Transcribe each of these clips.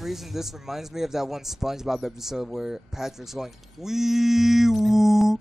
some reason, this reminds me of that one SpongeBob episode where Patrick's going wee woo,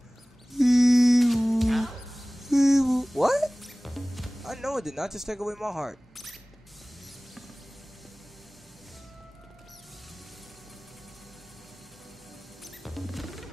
wee woo, wee woo. What? I know it did not just take away my heart.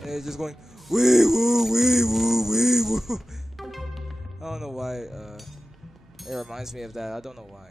And it's just going wee woo, wee woo, wee woo. I don't know why. Uh, it reminds me of that. I don't know why.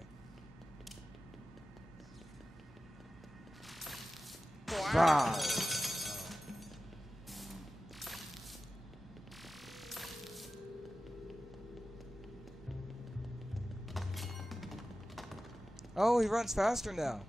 Oh, he runs faster now.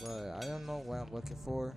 But I don't know what I'm looking for.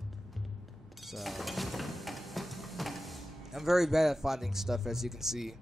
So I'm very bad at finding stuff as you can see.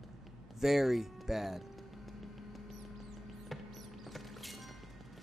Very bad.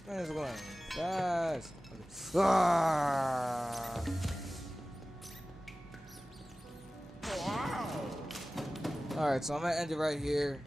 Man is going fast. Ah! Alright, so I'm gonna end it right here.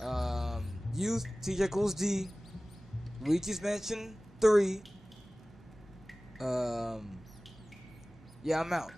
Um, TJ Cools D, Luigi's Mansion 3. Um, yeah, I'm out.